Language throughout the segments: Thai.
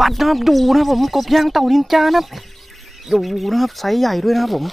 วัดนะครับดูนะผมกบย่างเต่านินจานะครับดูนะครับไซส์ใหญ่ด้วยนะครับผม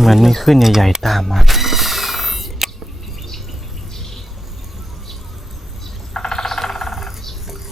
เหมือนมีขึ้นใหญ่ๆตามมา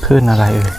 ขึ้นอะไรเอ่ย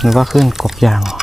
หรือว่าขึ้นกบยางเหรอ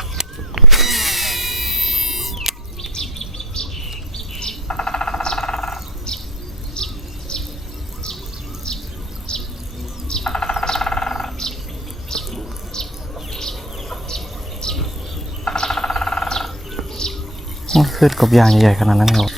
มันขึ้นกบยางใหญ่ๆขนาดนั้นเหรอ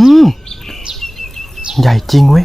อืมใหญ่จริงเว้ย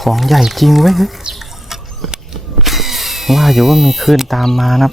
ของใหญ่จริงเว้ยเฮ้ยว่าอยู่ว่ามีคลื่นตามมานะครับ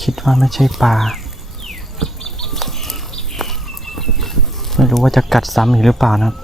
คิดว่าไม่ใช่ปลาไม่รู้ว่าจะกัดซ้ำอีกหรือเปล่านะครับ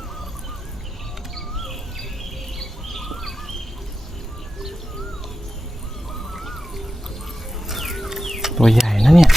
ตัวใหญ่นะเนี่ย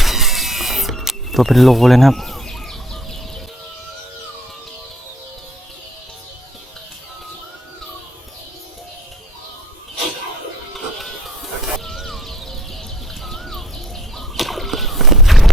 ตัวเป็นโลเลยนะครับ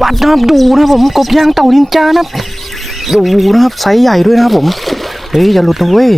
วัดนะครับดูนะผมกบย่างเต่านินจานะครับดูนะครับไซส์ใหญ่ด้วยนะครับผมเฮ้ยอย่าหลุดนะเว้ย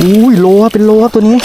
อุ้ยโลครับเป็นโลครับตัวนี้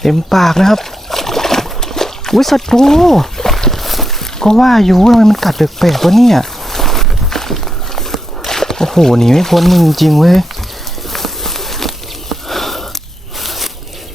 เต็มปากนะครับอุ้ยสัตว์โตก็ว่าอยู่ทำไมมันกัดแปลกๆวะเนี่ยโอ้โหหนีไม่พ้นมึงจริงๆเว้ย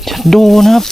ชัดโดนะครับ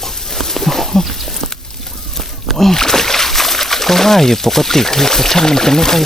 ก็ว่าอยู่ปกติคือแฟชั่นมันจะไม่ค่อย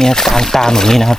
เงี้ยตามตามแบบนี้นะครับ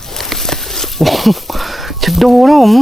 โอ้โหชัดโดนะผม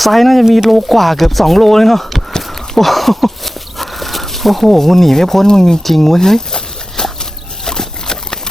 ไซส์น่าจะมีโลกว่าเกือบสองโลเลยเนาะโอ้โหมันหนีไม่พ้นมึงจริงๆเว้ยเฮ้ย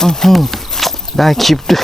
อือได้คลิปด้วย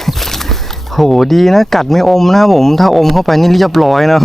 โหดีนะ กัดไม่อมนะผม ถ้าอมเข้าไปนี่เรียบร้อยนะ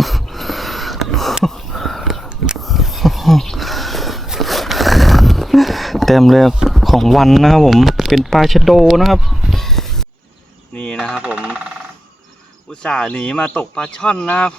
เต็มเลย ของวันนะครับผมเป็นปลาชะโดนะครับ นี่นะครับผม อุตส่าห์หนีมาตกปลาช่อนนะครับ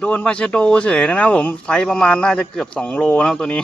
โดนปลาชะโดเฉยนะครับผมไซส์ประมาณน่าจะเกือบสองโลนะครับตัวนี้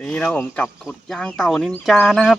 นี่นะครับผมกับขุดยางเต่านินจานะครับ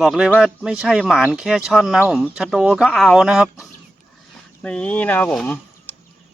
บอกเลยว่าไม่ใช่หมานแค่ช่อนนะผมชะโดก็เอานะครับนี่นะครับผม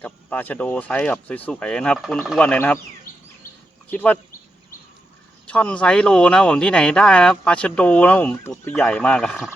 กับปลาชะโดไซส์แบบสวยๆนะครับอ้วนๆเลยนะครับ คิดว่า ช่อนไซโลนะผมที่ไหนได้นะปลาชะโดนะผมตัวใหญ่มากอะครั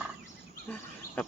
บ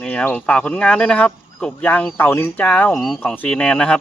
นี่นะครับผมฝากผลงานด้วยนะครับ กบยางเต่านินจาผมของซีแนนนะครับ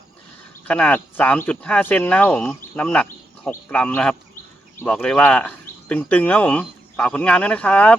ขนาด 3.5 เซนนะครับผมน้ำหนัก 6 กรัมนะครับ บอกเลยว่าตึงๆนะผมฝากผลงานด้วยนะครับ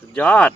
สุดยอด